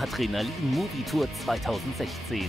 Adrenalin Movie Tour 2016.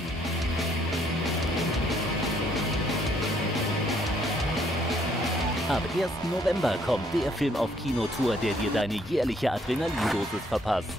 Ab 1. November kommt der Film auf Kinotour, der dir deine jährliche Adrenalindosis verpasst.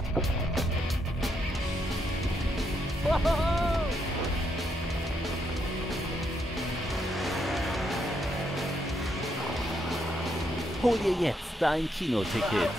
Hol dir jetzt dein Kinoticket.